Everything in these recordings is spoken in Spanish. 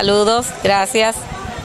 Saludos, gracias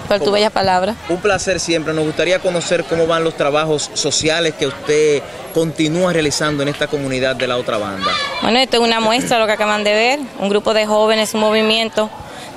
por tu bella palabra. Un placer siempre. Nos gustaría conocer cómo van los trabajos sociales que usted continúa realizando en esta comunidad de la otra banda. Bueno, esto es una muestra, lo que acaban de ver, un grupo de jóvenes, un movimiento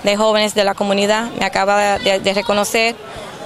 de jóvenes de la comunidad. Me acaba de, de reconocer,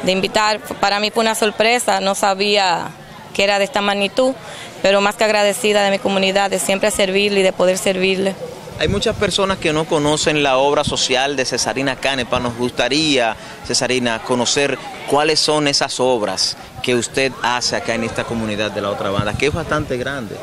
de invitar. Para mí fue una sorpresa, no sabía que era de esta magnitud, pero más que agradecida de mi comunidad, de siempre servirle y de poder servirle. Hay muchas personas que no conocen la obra social de Cesarina Canepa. Nos gustaría, Cesarina, conocer cuáles son esas obras que usted hace acá en esta comunidad de la otra banda, que es bastante grande.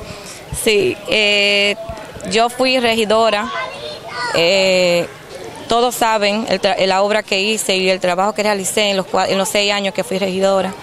Sí, eh, yo fui regidora. Eh, todos saben la obra que hice y el trabajo que realicé en los, en los seis años que fui regidora.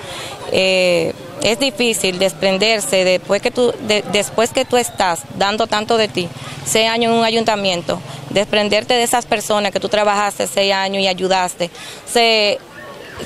Eh, es difícil desprenderse después que tú de, después que tú estás dando tanto de ti seis años en un ayuntamiento desprenderte de esas personas que tú trabajaste seis años y ayudaste. Se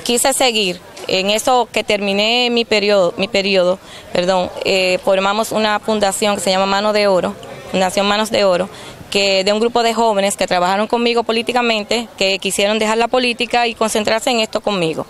quise seguir en eso que terminé mi periodo mi periodo perdón eh, formamos una fundación que se llama Mano de Oro Fundación Manos de Oro que de un grupo de jóvenes que trabajaron conmigo políticamente, que quisieron dejar la política y concentrarse en esto conmigo.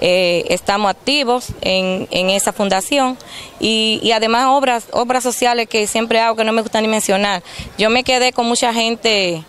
Eh, estamos activos en, en esa fundación y, y, además obras, obras sociales que siempre hago que no me gusta ni mencionar. Yo me quedé con mucha gente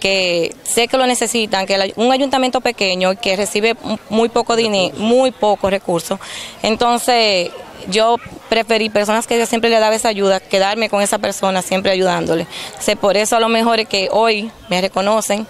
que sé que lo necesitan, que un ayuntamiento pequeño que recibe muy poco dinero, muy pocos recursos. Entonces, yo preferí personas que yo siempre le daba esa ayuda, quedarme con esa persona siempre ayudándole. Entonces, por eso a lo mejor es que hoy me reconocen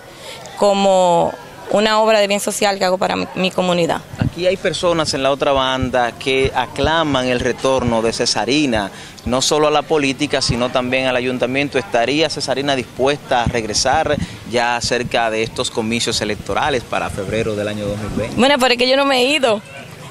como una obra de bien social que hago para mi, mi, comunidad. Aquí hay personas en la otra banda que aclaman el retorno de Cesarina, no solo a la política, sino también al ayuntamiento. ¿Estaría Cesarina dispuesta a regresar ya cerca de estos comicios electorales para febrero del año 2020? Bueno, pero es que yo no me he ido.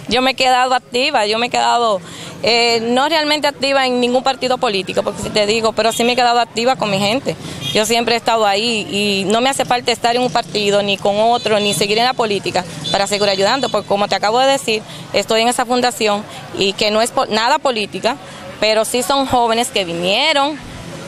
Yo me he quedado activa, yo me he quedado eh, no realmente activa en ningún partido político, porque si te digo, pero sí me he quedado activa con mi gente. Yo siempre he estado ahí y no me hace falta estar en un partido, ni con otro, ni seguir en la política para seguir ayudando, porque como te acabo de decir, estoy en esa fundación y que no es nada política, pero sí son jóvenes que vinieron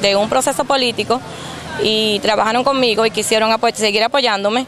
de un proceso político y trabajaron conmigo y quisieron apoy seguir apoyándome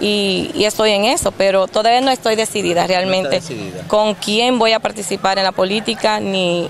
y, y, estoy en eso, pero todavía no estoy decidida realmente no decidida. con quién voy a participar en la política, ni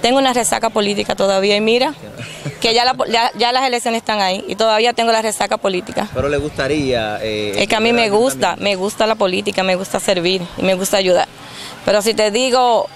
tengo una resaca política todavía y mira que ya, la, ya, ya, las elecciones están ahí y todavía tengo la resaca política. Pero le gustaría... Eh, es que a mí me gusta, me gusta la política, me gusta servir y me gusta ayudar. Pero si te digo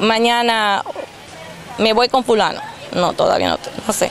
mañana me voy con fulano, no, todavía no, no sé.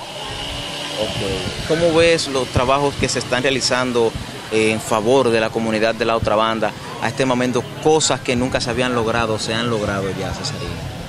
Okay. ¿Cómo ves los trabajos que se están realizando en favor de la comunidad de la otra banda a este momento, cosas que nunca se habían logrado, se han logrado ya, Cesarina?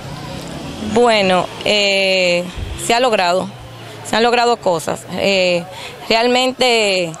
Bueno, eh, se ha logrado, se han logrado cosas. Eh, realmente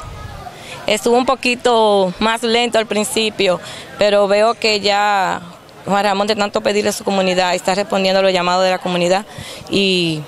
estuvo un poquito más lento al principio, pero veo que ya Juan Ramón de tanto pedirle a su comunidad está respondiendo a los llamados de la comunidad y,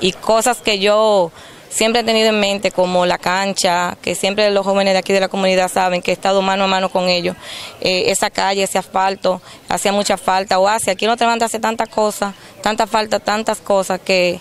y cosas que yo siempre he tenido en mente, como la cancha, que siempre los jóvenes de aquí de la comunidad saben que he estado mano a mano con ellos. Eh, esa calle, ese asfalto, hacía mucha falta, o hace, aquí no te banda hace tantas cosas, tanta falta, tantas cosas que,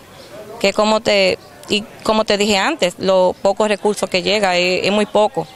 que como te, y como te dije antes, los pocos recursos que llega es, es muy poco.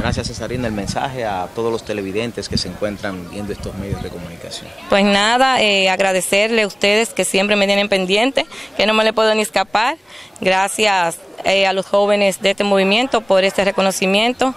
Gracias Cesarina, el mensaje a todos los televidentes que se encuentran viendo estos medios de comunicación. Pues nada, eh, agradecerle a ustedes que siempre me tienen pendiente, que no me le puedo ni escapar. Gracias eh, a los jóvenes de este movimiento por este reconocimiento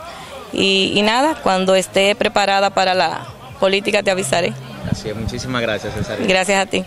y, y nada, cuando esté preparada para la política te avisaré. Así es, muchísimas gracias Cesarina. Gracias a ti.